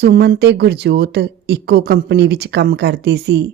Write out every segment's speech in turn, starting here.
ਸੁਮਨ ਤੇ ਗੁਰਜੋਤ ਇੱਕੋ ਕੰਪਨੀ ਵਿੱਚ ਕੰਮ ਕਰਦੇ ਸੀ।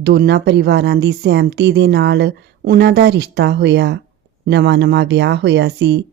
ਦੋਨਾਂ ਪਰਿਵਾਰਾਂ ਦੀ ਸਹਿਮਤੀ ਦੇ ਨਾਲ ਉਹਨਾਂ ਦਾ ਰਿਸ਼ਤਾ ਹੋਇਆ। ਨਵਾਂ-ਨਵਾਂ ਵਿਆਹ ਹੋਇਆ ਸੀ।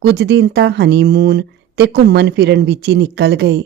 ਕੁਝ ਦਿਨ ਤਾਂ ਹਨੀਮੂਨ ਤੇ ਘੁੰਮਣ ਫਿਰਨ ਵਿੱਚ ਹੀ ਨਿਕਲ ਗਏ।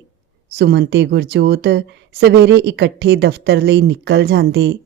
ਸੁਮਨ ਤੇ ਗੁਰਜੋਤ ਸਵੇਰੇ ਇਕੱਠੇ ਦਫ਼ਤਰ ਲਈ ਨਿਕਲ ਜਾਂਦੇ।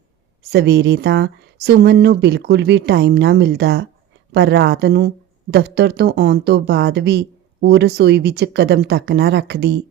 ਸਵੇਰੇ ਤਾਂ ਸੁਮਨ ਨੂੰ ਬਿਲਕੁਲ ਵੀ ਟਾਈਮ ਨਾ ਮਿਲਦਾ, ਪਰ ਰਾਤ ਨੂੰ ਦਫ਼ਤਰ ਤੋਂ ਆਉਣ ਤੋਂ ਬਾਅਦ ਵੀ ਉਹ ਰਸੋਈ ਵਿੱਚ ਕਦਮ ਤੱਕ ਨਾ ਰੱਖਦੀ।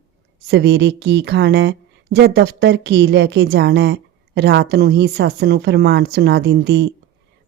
ਸਵੇਰੇ ਕੀ ਖਾਣਾ ਹੈ ਜਾਂ ਦਫ਼ਤਰ ਕੀ ਲੈ ਕੇ ਜਾਣਾ? ਹੈ ਰਾਤ ਨੂੰ ਹੀ ਸੱਸ ਨੂੰ ਫਰਮਾਨ ਸੁਣਾ ਦਿੰਦੀ।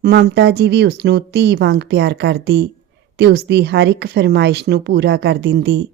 ਮਮਤਾ ਜੀ ਵੀ ਉਸ ਨੂੰ ਧੀ ਵਾਂਗ ਪਿਆਰ ਕਰਦੀ ਤੇ ਉਸ ਦੀ ਹਰ ਇੱਕ ਫਰਮਾਇਸ਼ ਨੂੰ ਪੂਰਾ ਕਰ ਦਿੰਦੀ।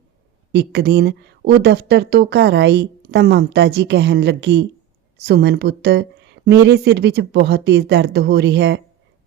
ਇੱਕ ਦਿਨ ਉਹ ਦਫ਼ਤਰ ਤੋਂ ਘਰ ਆਈ ਤਾਂ ਮਮਤਾ ਜੀ ਕਹਿਣ ਲੱਗੀ, ਸੁਮਨ ਪੁੱਤ, ਮੇਰੇ ਸਿਰ ਵਿੱਚ ਬਹੁਤ ਤੇਜ਼ ਦਰਦ ਹੋ ਰਿਹਾ ਹੈ।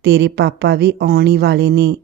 ਤੇਰੇ ਪਾਪਾ ਵੀ ਆਉਣ ਹੀ ਵਾਲੇ ਨੇ।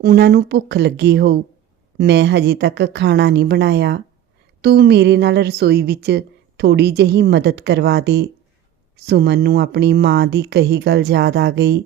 ਉਹਨਾਂ ਨੂੰ ਭੁੱਖ ਲੱਗੀ ਹੋਊ। ਮੈਂ ਹਜੇ ਤੱਕ ਖਾਣਾ ਨਹੀਂ ਬਣਾਇਆ। ਤੂੰ ਮੇਰੇ ਨਾਲ ਰਸੋਈ ਵਿੱਚ ਥੋੜੀ ਜਿਹੀ ਮਦਦ ਕਰਵਾ ਦੇ। ਸੁਮਨ ਨੂੰ ਆਪਣੀ ਮਾਂ ਦੀ ਕਹੀ ਗੱਲ ਯਾਦ ਆ ਗਈ।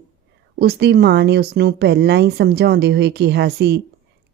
ਉਸ ਦੀ ਮਾਂ ਨੇ ਉਸ ਨੂੰ ਪਹਿਲਾਂ ਹੀ ਸਮਝਾਉਂਦੇ ਹੋਏ ਕਿਹਾ ਸੀ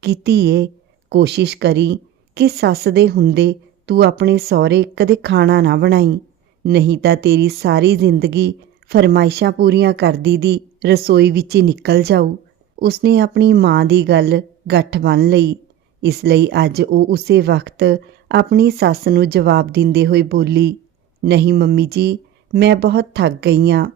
ਕਿ ਧੀਏ, ਕੋਸ਼ਿਸ਼ ਕਰੀ ਕਿ ਸੱਸ ਦੇ ਹੁੰਦੇ ਤੂੰ ਆਪਣੇ ਸਹੁਰੇ ਕਦੇ ਖਾਣਾ ਨਾ ਬਣਾਈ, ਨਹੀਂ ਤਾਂ ਤੇਰੀ ਸਾਰੀ ਜ਼ਿੰਦਗੀ ਫਰਮਾਇਸ਼ਾਂ ਪੂਰੀਆਂ ਕਰਦੀ ਦੀ ਰਸੋਈ ਵਿੱਚ ਹੀ ਨਿਕਲ ਜਾਊ। ਉਸਨੇ ਆਪਣੀ ਮਾਂ ਦੀ ਗੱਲ ਗੱਠ ਬੰਨ ਲਈ। ਇਸ ਲਈ ਅੱਜ ਉਹ ਉਸੇ ਵਕਤ ਆਪਣੀ ਸੱਸ ਨੂੰ ਜਵਾਬ ਦਿੰਦੇ ਹੋਏ ਬੋਲੀ, ਨਹੀਂ ਮੰਮੀ ਜੀ, ਮੈਂ ਬਹੁਤ ਥੱਕ ਗਈ ਹਾਂ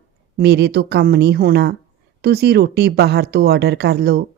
ਮੇਰੇ ਤੋਂ ਕੰਮ ਨਹੀਂ ਹੋਣਾ। ਤੁਸੀਂ ਰੋਟੀ ਬਾਹਰ ਤੋਂ ਆਰਡਰ ਕਰ ਲਓ।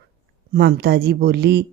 ਮਮਤਾ ਜੀ ਬੋਲੀ,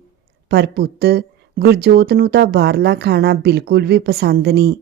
ਪਰ ਪੁੱਤ, ਗੁਰਜੋਤ ਨੂੰ ਤਾਂ ਬਾਹਰਲਾ ਖਾਣਾ ਬਿਲਕੁਲ ਵੀ ਪਸੰਦ ਨਹੀਂ।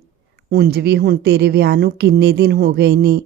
ਉਂਝ ਵੀ ਹੁਣ ਤੇਰੇ ਵਿਆਹ ਨੂੰ ਕਿੰਨੇ ਦਿਨ ਹੋ ਗਏ ਨੇ।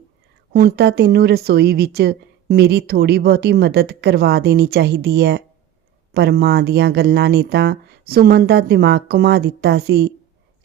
ਹੁਣ ਤਾਂ ਤੈਨੂੰ ਰਸੋਈ ਵਿੱਚ ਮੇਰੀ ਥੋੜੀ ਬਹੁਤੀ ਮਦਦ ਕਰਵਾ ਦੇਣੀ ਚਾਹੀਦੀ ਹੈ। ਪਰ ਮਾਂ ਦੀਆਂ ਗੱਲਾਂ ਨੇ ਤਾਂ ਸੁਮਨ ਦਾ ਦਿਮਾਗ ਘੁਮਾ ਦਿੱਤਾ ਸੀ।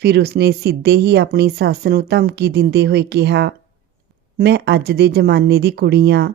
ਫਿਰ ਉਸਨੇ ਸਿੱਧੇ ਹੀ ਆਪਣੀ ਸੱਸ ਨੂੰ ਧਮਕੀ ਦਿੰਦੇ ਹੋਏ ਕਿਹਾ, ਮੈਂ ਅੱਜ ਦੇ ਜ਼ਮਾਨੇ ਦੀ ਕੁੜੀ ਹਾਂ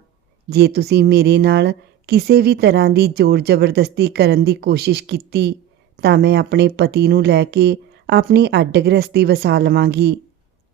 ਜੇ ਤੁਸੀਂ ਮੇਰੇ ਨਾਲ ਕਿਸੇ ਵੀ ਤਰ੍ਹਾਂ ਦੀ ਜ਼ੋਰ ਜ਼ਬਰਦਸਤੀ ਕਰਨ ਦੀ ਕੋਸ਼ਿਸ਼ ਕੀਤੀ, ਤਾਂ ਮੈਂ ਆਪਣੇ ਪਤੀ ਨੂੰ ਲੈ ਕੇ ਆਪਣੀ ਅੱਡ ਗ੍ਰਸਤੀ ਵਸਾ ਲਵਾਂਗੀ।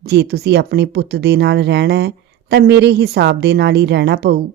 ਜੇ ਤੁਸੀਂ ਆਪਣੇ ਪੁੱਤ ਦੇ ਨਾਲ ਰਹਿਣਾ ਤਾਂ ਮੇਰੇ ਹਿਸਾਬ ਦੇ ਨਾਲ ਹੀ ਰਹਿਣਾ ਪਊ।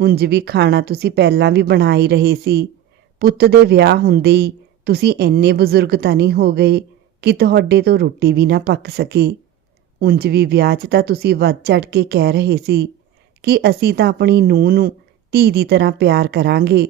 ਉਂਝ ਵੀ ਖਾਣਾ ਤੁਸੀਂ ਪਹਿਲਾਂ ਵੀ ਬਣਾ ਹੀ ਰਹੇ ਸੀ। ਪੁੱਤ ਦੇ ਵਿਆਹ ਹੁੰਦੇ ਹੀ ਤੁਸੀਂ ਇੰਨੇ ਬਜ਼ੁਰਗ ਤਾਂ ਨਹੀਂ ਹੋ ਗਏ ਕਿ ਤੁਹਾਡੇ ਤੋਂ ਰੋਟੀ ਵੀ ਨਾ ਪੱਕ ਸਕੇ। ਉਂਝ ਵੀ ਵਿਆਹ 'ਚ ਤਾਂ ਤੁਸੀਂ ਵੱਧ ਚੜ ਕੇ ਕਹਿ ਰਹੇ ਸੀ ਕਿ ਅਸੀਂ ਤਾਂ ਆਪਣੀ ਨੂੰਹ ਨੂੰ ਧੀ ਦੀ ਤਰ੍ਹਾਂ ਪਿਆਰ ਕਰਾਂਗੇ।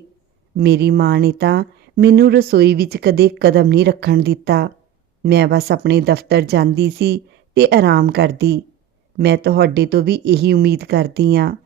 ਮੇਰੀ ਮਾਂ ਨੇ ਤਾਂ ਮੈਨੂੰ ਰਸੋਈ ਵਿੱਚ ਕਦੇ ਕਦਮ ਨਹੀਂ ਰੱਖਣ ਦਿੱਤਾ। ਮੈਂ ਬਸ ਆਪਣੇ ਦਫ਼ਤਰ ਜਾਂਦੀ ਸੀ ਤੇ ਆਰਾਮ ਕਰਦੀ। ਮੈਂ ਤੁਹਾਡੇ ਤੋਂ ਵੀ ਇਹੀ ਉਮੀਦ ਕਰਦੀ ਹਾਂ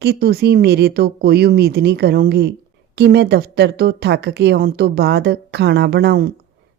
ਕਿ ਤੁਸੀਂ ਮੇਰੇ ਤੋਂ ਕੋਈ ਉਮੀਦ ਨਹੀਂ ਕਰੋਗੇ। ਕਿ ਮੈਂ ਦਫ਼ਤਰ ਤੋਂ ਥੱਕ ਕੇ ਆਉਣ ਤੋਂ ਬਾਅਦ ਖਾਣਾ ਬਣਾਉਂ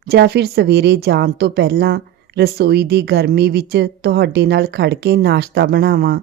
ਜਾਂ ਫਿਰ ਸਵੇਰੇ ਜਾਣ ਤੋਂ ਪਹਿਲਾਂ ਰਸੋਈ ਦੀ ਗਰਮੀ ਵਿੱਚ ਤੁਹਾਡੇ ਨਾਲ ਖੜ ਕੇ ਨਾਸ਼ਤਾ ਬਣਾਵਾਂ।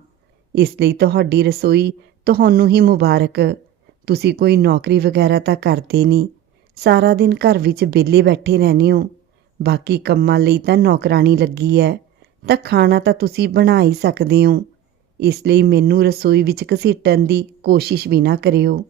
ਇਸ ਲਈ ਤੁਹਾਡੀ ਰਸੋਈ ਤੁਹਾਨੂੰ ਹੀ ਮੁਬਾਰਕ। ਤੁਸੀਂ ਕੋਈ ਨੌਕਰੀ ਵਗੈਰਾ ਤਾਂ ਕਰਦੇ ਨਹੀਂ। ਸਾਰਾ ਦਿਨ ਘਰ ਵਿੱਚ ਵਿਹਲੇ ਬੈਠੇ ਰਹਿੰਦੇ ਹੋ। ਬਾਕੀ ਕੰਮਾਂ ਲਈ ਤਾਂ ਨੌਕਰਾਨੀ ਲੱਗੀ ਹੈ ਤਾਂ ਖਾਣਾ ਤਾਂ ਤੁਸੀਂ ਬਣਾ ਹੀ ਸਕਦੇ ਹੋ। ਇਸ ਲਈ ਮੈਨੂੰ ਰਸੋਈ ਵਿੱਚ ਘਸੀਟਣ ਦੀ ਕੋਸ਼ਿਸ਼ ਵੀ ਨਾ ਕਰਿਓ।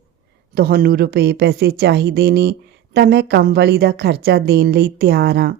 ਤੁਹਾਨੂੰ ਰੁਪਏ ਪੈਸੇ ਚਾਹੀਦੇ ਨੇ, ਤਾਂ ਮੈਂ ਕੰਮ ਵਾਲੀ ਦਾ ਖਰਚਾ ਦੇਣ ਲਈ ਤਿਆਰ ਹਾਂ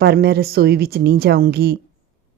ਪਰ ਮੈਂ ਰਸੋਈ ਵਿੱਚ ਨਹੀਂ ਜਾਊਂਗੀ।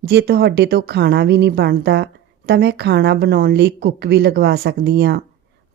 ਜੇ ਤੁਹਾਡੇ ਤੋਂ ਖਾਣਾ ਵੀ ਨਹੀਂ ਬਣਦਾ, ਤਾਂ ਮੈਂ ਖਾਣਾ ਬਣਾਉਣ ਲਈ ਕੁੱਕ ਵੀ ਲਗਵਾ ਸਕਦੀ ਹਾਂ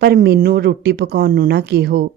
ਪਰ ਮੈਨੂੰ ਰੋਟੀ ਪਕਾਉਣ ਨੂੰ ਨਾ ਕਿਹੋ।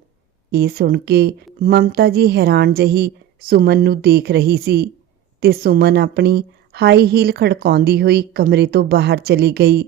ਇਹ ਸੁਣ ਕੇ ਮਮਤਾ ਜੀ ਹੈਰਾਨ ਜਹੀ ਸੁਮਨ ਨੂੰ ਦੇਖ ਰਹੀ ਸੀ ਤੇ ਸੁਮਨ ਆਪਣੀ ਹਾਈ ਹੀਲ ਖੜਕਾਉਂਦੀ ਹੋਈ ਕਮਰੇ ਤੋਂ ਬਾਹਰ ਚਲੀ ਗਈ।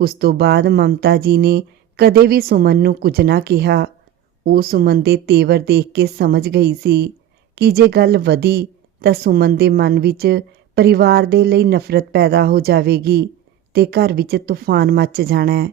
ਉਸ ਤੋਂ ਬਾਅਦ ਮਮਤਾ ਜੀ ਨੇ ਕਦੇ ਵੀ ਸੁਮਨ ਨੂੰ ਕੁਝ ਨਾ ਕਿਹਾ। ਉਹ ਸੁਮਨ ਦੇ ਤੇਵਰ ਦੇਖ ਕੇ ਸਮਝ ਗਈ ਸੀ ਕਿ ਜੇ ਗੱਲ ਵਧੀ ਤਾਂ ਸੁਮਨ ਦੇ ਮਨ ਵਿੱਚ ਪਰਿਵਾਰ ਦੇ ਲਈ ਨਫ਼ਰਤ ਪੈਦਾ ਹੋ ਜਾਵੇਗੀ ਤੇ ਘਰ ਵਿੱਚ ਤੂਫਾਨ ਮੱਚ ਜਾਣਾ ਹੈ।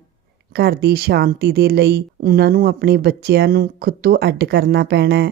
ਘਰ ਦੀ ਸ਼ਾਂਤੀ ਦੇ ਲਈ ਉਹਨਾਂ ਨੂੰ ਆਪਣੇ ਬੱਚਿਆਂ ਨੂੰ ਖੁਦ ਤੋਂ ਅੱਡ ਕਰਨਾ ਪੈਣਾ ਹੈ।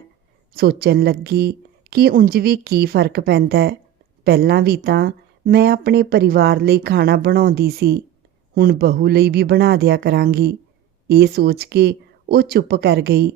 ਸੋਚਣ ਲੱਗੀ ਕਿ ਉਂਝ ਵੀ ਕੀ ਫ਼ਰਕ ਪੈਂਦਾ ਹੈ। ਪਹਿਲਾਂ ਵੀ ਤਾਂ ਮੈਂ ਆਪਣੇ ਪਰਿਵਾਰ ਲਈ ਖਾਣਾ ਬਣਾਉਂਦੀ ਸੀ। ਹੁਣ ਬਹੂ ਲਈ ਵੀ ਬਣਾ ਦਿਆ ਕਰਾਂਗੀ। ਇਹ ਸੋਚ ਕੇ ਉਹ ਚੁੱਪ ਕਰ ਗਈ।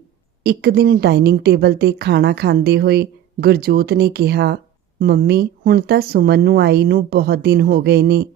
ਇੱਕ ਦਿਨ ਡਾਈਨਿੰਗ ਟੇਬਲ ਤੇ ਖਾਣਾ ਖਾਂਦੇ ਹੋਏ ਗੁਰਜੋਤ ਨੇ ਕਿਹਾ, ਮੰਮੀ, ਹੁਣ ਤਾਂ ਸੁਮਨ ਨੂੰ ਆਈ ਨੂੰ ਬਹੁਤ ਦਿਨ ਹੋ ਗਏ ਨੇ।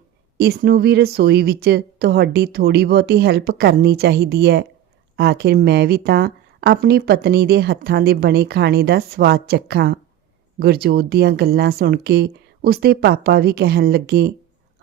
ਇਸ ਨੂੰ ਵੀ ਰਸੋਈ ਵਿੱਚ ਤੁਹਾਡੀ ਥੋੜੀ ਬਹੁਤੀ ਹੈਲਪ ਕਰਨੀ ਚਾਹੀਦੀ ਹੈ। ਆਖਿਰ ਮੈਂ ਵੀ ਤਾਂ ਆਪਣੀ ਪਤਨੀ ਦੇ ਹੱਥਾਂ ਦੇ ਬਣੇ ਖਾਣੇ ਦਾ ਸਵਾਦ ਚੱਖਾਂ। ਗੁਰਜੋਤ ਦੀਆਂ ਗੱਲਾਂ ਸੁਣ ਕੇ ਉਸਦੇ ਪਾਪਾ ਵੀ ਕਹਿਣ ਲੱਗੇ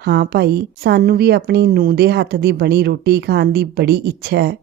ਹਾਂ ਭਾਈ, ਸਾਨੂੰ ਵੀ ਆਪਣੀ ਨੂੰਹ ਦੇ ਹੱਥ ਦੀ ਬਣੀ ਰੋਟੀ ਖਾਣ ਦੀ ਬੜੀ ਇੱਛਾ ਹੈ।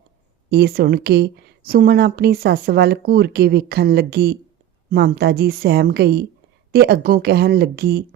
ਇਹ ਸੁਣ ਕੇ ਸੁਮਨ ਆਪਣੀ ਸੱਸ ਵੱਲ ਘੂਰ ਕੇ ਵੇਖਣ ਲੱਗੀ। ਮਮਤਾ ਜੀ ਸਹਿਮ ਗਈ ਤੇ ਅੱਗੋਂ ਕਹਿਣ ਲੱਗੀ,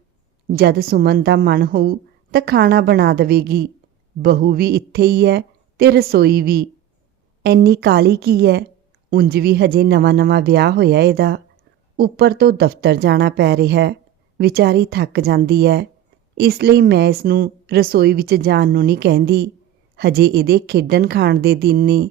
ਜਦ ਸੁਮਨ ਦਾ ਮਨ ਹੋਊ ਤਾਂ ਖਾਣਾ ਬਣਾ ਦੇਵੇਗੀ। ਬਹੂ ਵੀ ਇੱਥੇ ਹੀ ਹੈ ਤੇ ਰਸੋਈ ਵੀ। ਐਨੀ ਕਾਲੀ ਕੀ ਹੈ? ਉਂਝ ਵੀ ਹਜੇ ਨਵਾਂ-ਨਵਾਂ ਵਿਆਹ ਹੋਇਆ ਇਹਦਾ। ਉੱਪਰ ਤੋਂ ਦਫ਼ਤਰ ਜਾਣਾ ਪੈ ਰਿਹਾ ਹੈ। ਵਿਚਾਰੀ ਥੱਕ ਜਾਂਦੀ ਹੈ। ਇਸ ਲਈ ਮੈਂ ਇਸ ਨੂੰ ਰਸੋਈ ਵਿੱਚ ਜਾਣ ਨੂੰ ਨਹੀਂ ਕਹਿੰਦੀ। ਹਜੇ ਇਹਦੇ ਖੇਡਣ ਖਾਣ ਦੇ ਦਿਨ ਨੇ।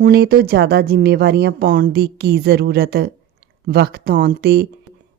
ਹੁਣ ਇਹ ਤੋਂ ਜ਼ਿਆਦਾ ਜ਼ਿੰਮੇਵਾਰੀਆਂ ਪਾਉਣ ਦੀ ਕੀ ਜ਼ਰੂਰਤ? ਵਕਤ ਆਉਣ ਤੇ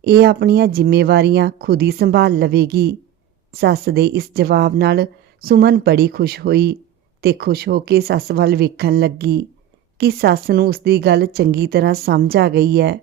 ਇਹ ਆਪਣੀਆਂ ਜ਼ਿੰਮੇਵਾਰੀਆਂ ਖੁਦ ਹੀ ਸੰਭਾਲ ਲਵੇਗੀ। ਸੱਸ ਦੇ ਇਸ ਜਵਾਬ ਨਾਲ ਸੁਮਨ ਬੜੀ ਖੁਸ਼ ਹੋਈ ਤੇ ਖੁਸ਼ ਹੋ ਕੇ ਸੱਸ ਵੱਲ ਵੇਖਣ ਲੱਗੀ ਕਿ ਸੱਸ ਨੂੰ ਉਸ ਦੀ ਗੱਲ ਚੰਗੀ ਤਰ੍ਹਾਂ ਸਮਝ ਆ ਗਈ ਹੈ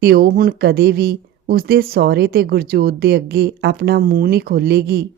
ਤੇ ਉਹ ਹੁਣ ਕਦੇ ਵੀ ਉਸਦੇ ਸਹੁਰੇ ਤੇ ਗੁਰਜੋਤ ਦੇ ਅੱਗੇ ਆਪਣਾ ਮੂੰਹ ਨਹੀਂ ਖੋਲੇਗੀ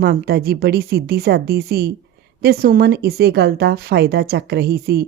ਮਮਤਾ ਜੀ ਬੜੀ ਸਿੱਧੀ ਸਾਦੀ ਸੀ ਤੇ ਸੁਮਨ ਇਸੇ ਗੱਲ ਦਾ ਫਾਇਦਾ ਚੱਕ ਰਹੀ ਸੀ।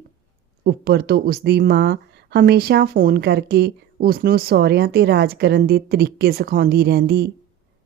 ਉੱਪਰ ਤੋਂ ਉਸਦੀ ਮਾਂ ਹਮੇਸ਼ਾ ਫੋਨ ਕਰਕੇ ਉਸ ਨੂੰ ਸਹੁਰਿਆਂ ਤੇ ਰਾਜ ਕਰਨ ਦੇ ਤਰੀਕੇ ਸਿਖਾਉਂਦੀ ਰਹਿੰਦੀ।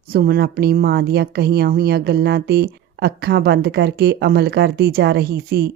ਸੁਮਨ ਆਪਣੀ ਮਾਂ ਦੀਆਂ ਕਹੀਆਂ ਹੋਈਆਂ ਗੱਲਾਂ ਤੇ ਅੱਖਾਂ ਬੰਦ ਕਰਕੇ ਅਮਲ ਕਰਦੀ ਜਾ ਰਹੀ ਸੀ।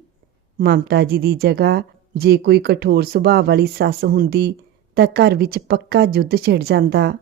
ਮਮਤਾ ਜੀ ਦੀ ਜਗ੍ਹਾ ਜੇ ਕੋਈ ਕਠੋਰ ਸੁਭਾਅ ਵਾਲੀ ਸੱਸ ਹੁੰਦੀ ਤਾਂ ਘਰ ਵਿੱਚ ਪੱਕਾ ਜੁੱਧ ਛਿੜ ਜਾਂਦਾ।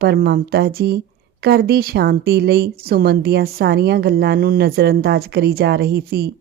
ਪਰ ਮਮਤਾ ਜੀ ਘਰ ਦੀ ਸ਼ਾਂਤੀ ਲਈ ਸੁਮਨ ਦੀਆਂ ਸਾਰੀਆਂ ਗੱਲਾਂ ਨੂੰ ਨਜ਼ਰਅੰਦਾਜ਼ ਕਰੀ ਜਾ ਰਹੀ ਸੀ।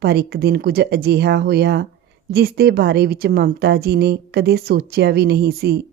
ਪਰ ਇੱਕ ਦਿਨ ਕੁਝ ਅਜਿਹਾ ਹੋਇਆ, ਜਿਸ ਦੇ ਬਾਰੇ ਵਿੱਚ ਮਮਤਾ ਜੀ ਨੇ ਕਦੇ ਸੋਚਿਆ ਵੀ ਨਹੀਂ ਸੀ।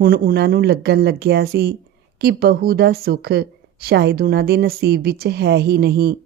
ਹੁਣ ਉਹਨਾਂ ਨੂੰ ਲੱਗਣ ਲੱਗਿਆ ਸੀ ਕਿ ਬਹੂ ਦਾ ਸੁੱਖ ਸ਼ਾਇਦ ਉਹਨਾਂ ਦੇ ਨਸੀਬ ਵਿੱਚ ਹੈ ਹੀ ਨਹੀਂ।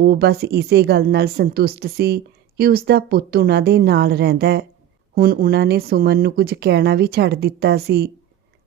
ਉਹ ਬਸ ਇਸੇ ਗੱਲ ਨਾਲ ਸੰਤੁਸ਼ਟ ਸੀ ਕਿ ਉਸ ਦਾ ਪੁੱਤ ਉਹਨਾਂ ਦੇ ਨਾਲ ਰਹਿੰਦਾ ਹੈ। ਹੁਣ ਉਹਨਾਂ ਨੇ ਸੁਮਨ ਨੂੰ ਕੁਝ ਕਹਿਣਾ ਵੀ ਛੱਡ ਦਿੱਤਾ ਸੀ।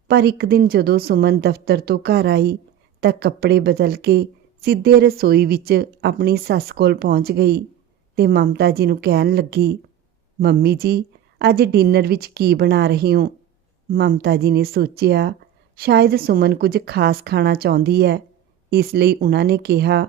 ਪਰ ਇੱਕ ਦਿਨ ਜਦੋਂ ਸੁਮਨ ਦਫ਼ਤਰ ਤੋਂ ਘਰ ਆਈ ਤਾਂ ਕੱਪੜੇ ਬਦਲ ਕੇ ਸਿੱਧੇ ਰਸੋਈ ਵਿੱਚ ਆਪਣੀ ਸੱਸ ਕੋਲ ਪਹੁੰਚ ਗਈ ਤੇ ਮਮਤਾ ਜੀ ਨੂੰ ਕਹਿਣ ਲੱਗੀ, ਮੰਮੀ ਜੀ, ਅੱਜ ਡਿਨਰ ਵਿੱਚ ਕੀ ਬਣਾ ਰਹੇ ਹੋ? ਮਮਤਾ ਜੀ ਨੇ ਸੋਚਿਆ, ਸ਼ਾਇਦ ਸੁਮਨ ਕੁਝ ਖਾਸ ਖਾਣਾ ਚਾਹੁੰਦੀ ਹੈ। ਇਸ ਲਈ ਉਹਨਾਂ ਨੇ ਕਿਹਾ,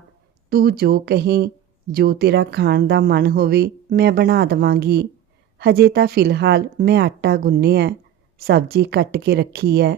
ਤੂੰ ਜੋ ਕਹੇ, ਜੋ ਤੇਰਾ ਖਾਣ ਦਾ ਮਨ ਹੋਵੇ, ਮੈਂ ਬਣਾ ਦਵਾਂਗੀ। ਹਜੇ ਤਾਂ ਫਿਲਹਾਲ ਮੈਂ ਆਟਾ ਗੁੰਨਿਆ ਸਬਜ਼ੀ ਕੱਟ ਕੇ ਰੱਖੀ ਹੈ।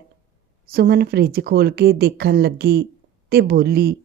ਸੁਮਨ ਫ੍ਰਿਜ ਖੋਲ ਕੇ ਦੇਖਣ ਲੱਗੀ ਤੇ ਬੋਲੀ,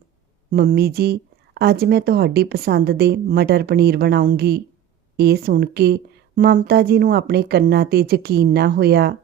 ਮੰਮੀ ਜੀ, ਅੱਜ ਮੈਂ ਤੁਹਾਡੀ ਪਸੰਦ ਦੇ ਮਟਰ ਪਨੀਰ ਬਣਾਉਂਗੀ। ਇਹ ਸੁਣ ਕੇ ਮਮਤਾ ਜੀ ਨੂੰ ਆਪਣੇ ਕੰਨਾਂ ਤੇ ਯਕੀਨ ਨਾ ਹੋਇਆ।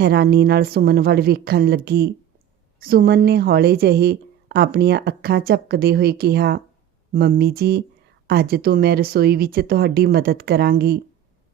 ਹੈਰਾਨੀ ਨਾਲ ਸੁਮਨ ਵੱਲ ਵੇਖਣ ਲੱਗੀ। ਸੁਮਨ ਨੇ ਹੌਲੇ ਜਿਹੇ ਆਪਣੀਆਂ ਅੱਖਾਂ ਝਪਕਦੇ ਹੋਏ ਕਿਹਾ, ਮੰਮੀ ਜੀ, ਅੱਜ ਤੋਂ ਮੈਂ ਰਸੋਈ ਵਿੱਚ ਤੁਹਾਡੀ ਮਦਦ ਕਰਾਂਗੀ।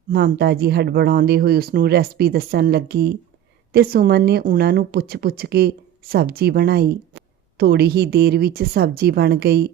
ਮਮਤਾ ਜੀ ਹੜਬੜਾਉਂਦੇ ਹੋਏ ਉਸ ਨੂੰ ਰੈਸਪੀ ਦੱਸਣ ਲੱਗੀ ਤੇ ਸੁਮਨ ਨੇ ਉਹਨਾਂ ਨੂੰ ਪੁੱਛ-ਪੁੱਛ ਕੇ ਸਬਜ਼ੀ ਬਣਾਈ। ਥੋੜੀ ਹੀ ਦੇਰ ਵਿੱਚ ਸਬਜ਼ੀ ਬਣ ਗਈ।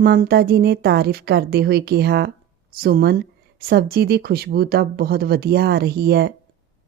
ਮਮਤਾ ਜੀ ਨੇ ਤਾਰੀਫ ਕਰਦੇ ਹੋਏ ਕਿਹਾ, ਸੁਮਨ, ਸਬਜ਼ੀ ਦੀ ਖੁਸ਼ਬੂ ਤਾਂ ਬਹੁਤ ਵਧੀਆ ਆ ਰਹੀ ਹੈ।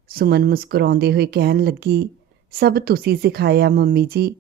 ਸੁਮਨ ਮੁਸਕਰਾਉਂਦੇ ਹੋਏ ਕਹਿਣ ਲੱਗੀ, ਸਭ ਤੁਸੀਂ ਸਿਖਾਇਆ, ਮੰਮੀ ਜੀ।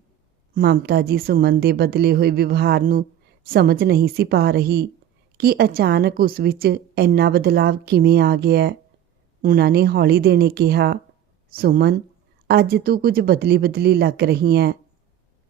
ਮਮਤਾ ਜੀ ਸੁਮਨ ਦੇ ਬਦਲੇ ਹੋਏ ਵਿਵਹਾਰ ਨੂੰ ਸਮਝ ਨਹੀਂ ਸੀ ਪਾ ਰਹੀ। ਕਿ ਅਚਾਨਕ ਉਸ ਵਿੱਚ ਇੰਨਾ ਬਦਲਾਵ ਕਿਵੇਂ ਆ ਗਿਆ? ਉਹਨਾਂ ਨੇ ਹੌਲੀ ਦੇਣੇ ਕਿਹਾ, ਸੁਮਨ, ਅੱਜ ਤੂੰ ਕੁਝ ਬਦਲੀ ਬਦਲੀ ਲੱਗ ਰਹੀ ਹੈ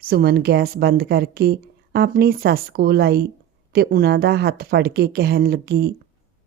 ਸੁਮਨ ਗੈਸ ਬੰਦ ਕਰਕੇ ਆਪਣੀ ਸੱਸ ਕੋਲ ਆਈ ਤੇ ਉਹਨਾਂ ਦਾ ਹੱਥ ਫੜ ਕੇ ਕਹਿਣ ਲੱਗੀ,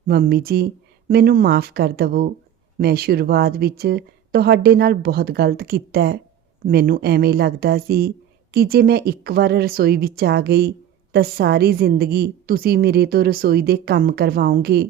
ਮੰਮੀ ਜੀ, ਮੈਨੂੰ ਮਾਫ ਕਰ ਦਵੋ। ਮੈਂ ਸ਼ੁਰੂਆਤ ਵਿੱਚ ਤੁਹਾਡੇ ਨਾਲ ਬਹੁਤ ਗਲਤ ਕੀਤਾ ਮੈਨੂੰ ਐਵੇਂ ਲੱਗਦਾ ਸੀ ਕਿ ਜੇ ਮੈਂ ਇੱਕ ਵਾਰ ਰਸੋਈ ਵਿੱਚ ਆ ਗਈ ਤਾਂ ਸਾਰੀ ਜ਼ਿੰਦਗੀ ਤੁਸੀਂ ਮੇਰੇ ਤੋਂ ਰਸੋਈ ਦੇ ਕੰਮ ਕਰਵਾਓਗੇ।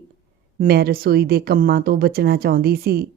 ਮੈਂ ਰਸੋਈ ਦੇ ਕੰਮਾਂ ਤੋਂ ਬਚਣਾ ਚਾਹੁੰਦੀ ਸੀ।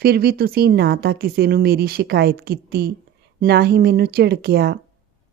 ਫਿਰ ਵੀ ਤੁਸੀਂ ਨਾ ਤਾਂ ਕਿਸੇ ਨੂੰ ਮੇਰੀ ਸ਼ਿਕਾਇਤ ਕੀਤੀ, ਨਾ ਹੀ ਮੈਨੂੰ ਝਿੜਕਿਆ।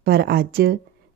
ਪਰ ਅੱਜ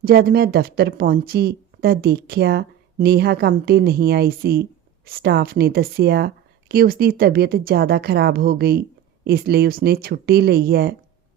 ਜਦ ਮੈਂ ਦਫ਼ਤਰ ਪਹੁੰਚੀ ਤਾਂ ਦੇਖਿਆ ਨੇਹਾ ਕੰਮ ਤੇ ਨਹੀਂ ਆਈ ਸੀ। ਸਟਾਫ ਨੇ ਦੱਸਿਆ ਕਿ ਉਸ ਦੀ ਤਬੀਅਤ ਜ਼ਿਆਦਾ ਖਰਾਬ ਹੋ ਗਈ, ਇਸ ਲਈ ਉਸਨੇ ਛੁੱਟੀ ਲਈ ਹੈ।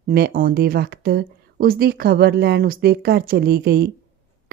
ਮੈਂ ਆਉਂਦੇ ਵਕਤ ਉਸ ਦੀ ਖਬਰ ਲੈਣ ਉਸਦੇ ਘਰ ਚਲੀ ਗਈ।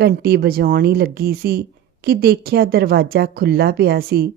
ਘੰਟੀ ਵਜਾਉਣ ਹੀ ਲੱਗੀ ਸੀ ਕਿ ਦੇਖਿਆ ਦਰਵਾਜ਼ਾ ਖੁੱਲਾ ਪਿਆ ਸੀ।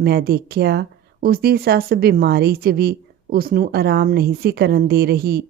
ਮੈਂ ਦੇਖਿਆ ਉਸ ਦੀ ਸੱਸ ਬਿਮਾਰੀ 'ਚ ਵੀ ਉਸ ਨੂੰ ਆਰਾਮ ਨਹੀਂ ਸੀ ਕਰਨ ਦੇ ਰਹੀ।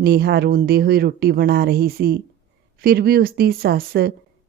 ਨੇਹਾ ਰੋਂਦੇ ਹੋਏ ਰੋਟੀ ਬਣਾ ਰਹੀ ਸੀ। ਫਿਰ ਵੀ ਉਸ ਦੀ ਸੱਸ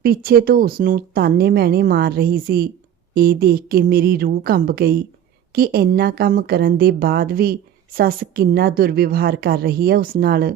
ਪਿੱਛੇ ਤੋਂ ਉਸ ਨੂੰ ਤਾਨੇ ਮੈਣੇ ਮਾਰ ਰਹੀ ਸੀ। ਇਹ ਦੇਖ ਕੇ ਮੇਰੀ ਰੂਹ ਕੰਬ ਗਈ ਕਿ ਇੰਨਾ ਕੰਮ ਕਰਨ ਦੇ ਬਾਅਦ ਵੀ ਸੱਸ ਕਿੰਨਾ ਦੁਰਵਿਵਹਾਰ ਕਰ ਰਹੀ ਹੈ ਉਸ ਨਾਲ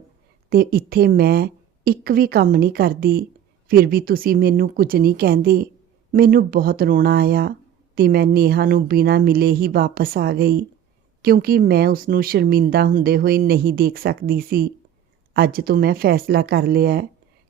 ਤੇ ਇੱਥੇ ਮੈਂ ਇੱਕ ਵੀ ਕੰਮ ਨਹੀਂ ਕਰਦੀ। ਫਿਰ ਵੀ ਤੁਸੀਂ ਮੈਨੂੰ ਕੁਝ ਨਹੀਂ ਕਹਿੰਦੇ। ਮੈਨੂੰ ਬਹੁਤ ਰੋਣਾ ਆਇਆ ਤੇ ਮੈਂ ਨੇਹਾ ਨੂੰ ਬਿਨਾਂ ਮਿਲੇ ਹੀ ਵਾਪਸ ਆ ਗਈ, ਕਿਉਂਕਿ ਮੈਂ ਉਸ ਨੂੰ ਸ਼ਰਮਿੰਦਾ ਹੁੰਦੇ ਹੋਏ ਨਹੀਂ ਦੇਖ ਸਕਦੀ ਸੀ। ਅੱਜ ਤੋਂ ਮੈਂ ਫੈਸਲਾ ਕਰ ਲਿਆ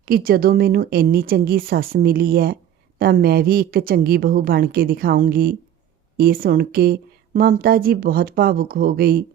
ਕਿ ਜਦੋਂ ਮੈਨੂੰ ਇੰਨੀ ਚੰਗੀ ਸੱਸ ਮਿਲੀ ਹੈ, ਤਾਂ ਮੈਂ ਵੀ ਇੱਕ ਚੰਗੀ ਬਹੂ ਬਣ ਕੇ ਦਿਖਾਉਂਗੀ। ਇਹ ਸੁਣ ਕੇ ਮਮਤਾ ਜੀ ਬਹੁਤ ਭਾਵੁਕ ਹੋ ਗਈ।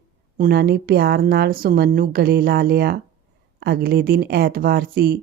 ਉਹਨਾਂ ਨੇ ਪਿਆਰ ਨਾਲ ਸੁਮਨ ਨੂੰ ਗਲੇ ਲਾ ਲਿਆ। ਅਗਲੇ ਦਿਨ ਐਤਵਾਰ ਸੀ।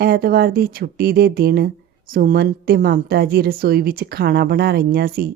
ਐਤਵਾਰ ਦੀ ਛੁੱਟੀ ਦੇ ਦਿਨ ਸੁਮਨ ਤੇ ਮਮਤਾ ਜੀ ਰਸੋਈ ਵਿੱਚ ਖਾਣਾ ਬਣਾ ਰਹੀਆਂ ਸੀ।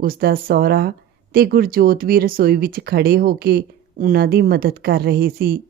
ਉਸ ਦਾ ਸਹੁਰਾ ਤੇ ਗੁਰਜੋਤ ਵੀ ਰਸੋਈ ਵਿੱਚ ਖੜੇ ਹੋ ਕੇ ਉਹਨਾਂ ਦੀ ਮਦਦ ਕਰ ਰਹੇ ਸੀ।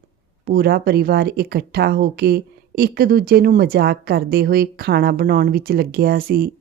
ਪੂਰਾ ਪਰਿਵਾਰ ਇਕੱਠਾ ਹੋ ਕੇ ਇੱਕ ਦੂਜੇ ਨੂੰ ਮਜ਼ਾਕ ਕਰਦੇ ਹੋਏ ਖਾਣਾ ਬਣਾਉਣ ਵਿੱਚ ਲੱਗਿਆ ਸੀ।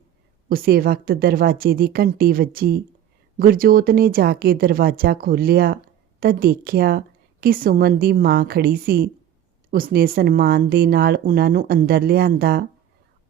ਉਸੇ ਵਕਤ ਦਰਵਾਜ਼ੇ ਦੀ ਘੰਟੀ ਵੱਜੀ। ਗੁਰਜੋਤ ਨੇ ਜਾ ਕੇ ਦਰਵਾਜ਼ਾ ਖੋਲ੍ਹਿਆ ਤਾਂ ਦੇਖਿਆ ਕਿ ਸੁਮਨ ਦੀ ਮਾਂ ਖੜੀ ਸੀ। ਉਸਨੇ ਸਨਮਾਨ ਦੇ ਨਾਲ ਉਹਨਾਂ ਨੂੰ ਅੰਦਰ ਲਿਆਂਦਾ।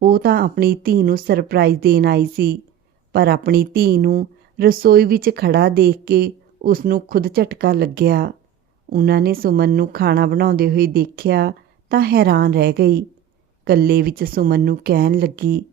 ਉਹ ਤਾਂ ਆਪਣੀ ਧੀ ਨੂੰ ਸਰਪ੍ਰਾਈਜ਼ ਦੇਣ ਆਈ ਸੀ, ਪਰ ਆਪਣੀ ਧੀ ਨੂੰ ਰਸੋਈ ਵਿੱਚ ਖੜਾ ਦੇਖ ਕੇ ਉਸ ਨੂੰ ਖੁਦ ਝਟਕਾ ਲੱਗਿਆ। ਉਹਨਾਂ ਨੇ ਸੁਮਨ ਨੂੰ ਖਾਣਾ ਬਣਾਉਂਦੇ ਹੋਏ ਦੇਖਿਆ ਤਾਂ ਹੈਰਾਨ ਰਹਿ ਗਈ। ਕੱਲੇ ਵਿੱਚ ਸੁਮਨ ਨੂੰ ਕਹਿਣ ਲੱਗੀ,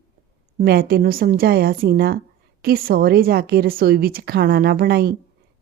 ਮੈਂ ਤੈਨੂੰ ਸਮਝਾਇਆ ਸੀ ਨਾ ਕਿ ਸਹੁਰੇ ਜਾ ਕੇ ਰਸੋਈ ਵਿੱਚ ਖਾਣਾ ਨਾ ਬਣਾਈ,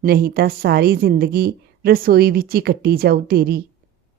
ਨਹੀਂ ਤਾਂ ਸਾਰੀ ਜ਼ਿੰਦਗੀ ਰਸੋਈ ਵਿੱਚ ਹੀ ਕੱਟੀ ਜਾਊ ਤੇਰੀ।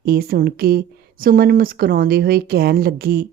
ਇਹ ਸੁਣ ਕੇ ਸੁਮਨ ਮੁਸਕਰਾਉਂਦੇ ਹੋਏ ਕਹਿਣ ਲੱਗੀ,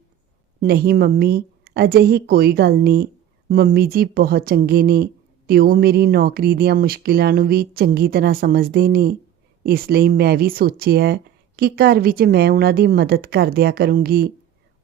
ਨਹੀਂ ਮੰਮੀ, ਅਜਿਹੀ ਕੋਈ ਗੱਲ ਨਹੀਂ। ਮੰਮੀ ਜੀ ਬਹੁਤ ਚੰਗੇ ਨੇ ਤੇ ਉਹ ਮੇਰੀ ਨੌਕਰੀ ਦੀਆਂ ਮੁਸ਼ਕਿਲਾਂ ਨੂੰ ਵੀ ਚੰਗੀ ਤਰ੍ਹਾਂ ਸਮਝਦੇ ਨੇ। ਇਸ ਲਈ ਮੈਂ ਵੀ ਸੋਚਿਆ ਕਿ ਘਰ ਵਿੱਚ ਮੈਂ ਉਹਨਾਂ ਦੀ ਮਦਦ ਕਰ ਦਿਆ ਕਰੂੰਗੀ।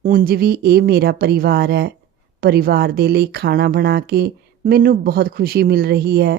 ਉਂਝ ਵੀ ਇਹ ਮੇਰਾ ਪਰਿਵਾਰ ਹੈ। ਪਰਿਵਾਰ ਦੇ ਲਈ ਖਾਣਾ ਬਣਾ ਕੇ ਮੈਨੂੰ ਬਹੁਤ ਖੁਸ਼ੀ ਮਿਲ ਰਹੀ ਹੈ।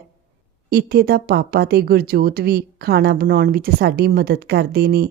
ਇੱਥੇ ਤਾਂ ਪਾਪਾ ਤੇ ਗੁਰਜੋਤ ਵੀ ਖਾਣਾ ਬਣਾਉਣ ਵਿੱਚ ਸਾਡੀ ਮਦਦ ਕਰਦੇ ਨੇ।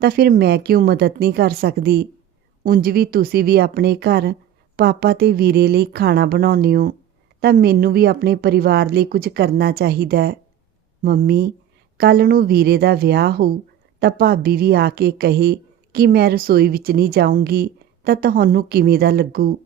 ਤਾਂ ਫਿਰ ਮੈਂ ਕਿਉਂ ਮਦਦ ਨਹੀਂ ਕਰ ਸਕਦੀ? ਉਂਝ ਵੀ ਤੁਸੀਂ ਵੀ ਆਪਣੇ ਘਰ ਪਾਪਾ ਤੇ ਵੀਰੇ ਲਈ ਖਾਣਾ ਬਣਾਉਂਦੇ ਹੋ, ਤਾਂ ਮੈਨੂੰ ਵੀ ਆਪਣੇ ਪਰਿਵਾਰ ਲਈ ਕੁਝ ਕਰਨਾ ਚਾਹੀਦਾ ਹੈ। ਮੰਮੀ ਕੱਲ ਨੂੰ ਵੀਰੇ ਦਾ ਵਿਆਹ ਹੋਊ, ਤਾਂ ਭਾਬੀ ਵੀ ਆ ਕੇ ਕਹੇ ਕਿ ਮੈਂ ਰਸੋਈ ਵਿੱਚ ਨਹੀਂ ਜਾਊਂਗੀ, ਤਾਂ ਤੁਹਾਨੂੰ ਕਿਵੇਂ ਦਾ ਲੱਗੂ?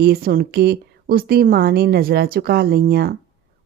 ਇਹ ਸੁਣ ਕੇ ਉਸ ਦੀ ਮਾਂ ਨੇ ਨਜ਼ਰਾਂ ਝੁਕਾ ਲਈਆਂ।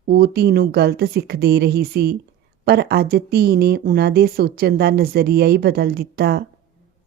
ਉਹ ਧੀ ਨੂੰ ਗਲਤ ਸਿੱਖ ਦੇ ਰਹੀ ਸੀ। ਪਰ ਅੱਜ ਧੀ ਨੇ ਉਹਨਾਂ ਦੇ ਸੋਚਣ ਦਾ ਨਜ਼ਰੀਆ ਹੀ ਬਦਲ ਦਿੱਤਾ।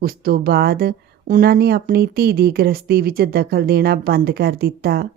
ਉਸ ਤੋਂ ਬਾਅਦ ਉਹਨਾਂ ਨੇ ਆਪਣੀ ਧੀ ਦੀ ਗ੍ਰਸਤੀ ਵਿੱਚ ਦਖਲ ਦੇਣਾ ਬੰਦ ਕਰ ਦਿੱਤਾ,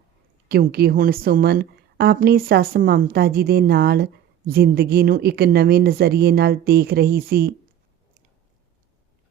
ਕਿਉਂਕਿ ਹੁਣ ਸੁਮਨ ਆਪਣੀ ਸੱਸ ਮਮਤਾ ਜੀ ਦੇ ਨਾਲ ਜ਼ਿੰਦਗੀ ਨੂੰ ਇੱਕ ਨਵੇਂ ਨਜ਼ਰੀਏ ਨਾਲ ਦੇਖ ਰਹੀ ਸੀ।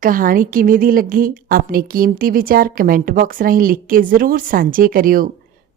ਕਹਾਣੀ ਕਿਵੇਂ ਦੀ ਲੱਗੀ? ਆਪਣੇ ਕੀਮਤੀ ਵਿਚਾਰ ਕਮੈਂਟ ਬਾਕਸ ਰਾਹੀਂ ਲਿਖ ਕੇ ਜ਼ਰੂਰ ਸਾਂਝੇ ਕਰਿਓ।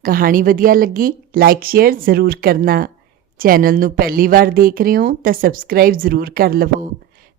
ਕਹਾਣੀ ਵਧੀਆ ਲੱਗੀ? ਲਾਈਕ, ਸ਼ੇਅਰ ਜ਼ਰੂਰ ਕਰਨਾ। ਚੈਨਲ ਨੂੰ ਪਹਿਲੀ ਵਾਰ ਦੇਖ ਰਹੇ ਹੋ ਤਾਂ ਸਬਸਕ੍ਰਾਈਬ ਜ਼ਰੂਰ ਕਰ ਲਵੋ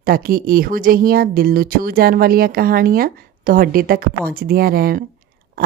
ਤਾਂ ਕਿ ਇਹੋ ਜਿਹੀਆਂ ਦਿਲ ਨੂੰ ਛੂ ਜਾਣ ਵਾਲੀਆਂ ਕਹਾਣੀਆਂ ਤੁਹਾਡੇ ਤੱਕ ਪਹੁੰਚਦੀਆਂ ਰਹਿਣ।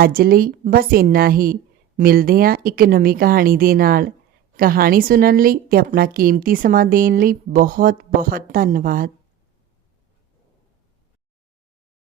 ਅੱਜ ਲਈ ਬਸ ਇੰਨਾ ਹੀ। ਮਿਲਦੇ ਹਾਂ ਇੱਕ ਨਵੀਂ ਕਹਾਣੀ ਦੇ ਨਾਲ। ਕਹਾਣੀ ਸੁਣਨ ਲਈ ਤੇ ਆਪਣਾ ਕੀਮਤੀ ਸਮਾਂ ਦੇਣ ਲਈ ਬਹੁਤ ਬਹੁਤ ਧੰਨਵਾਦ।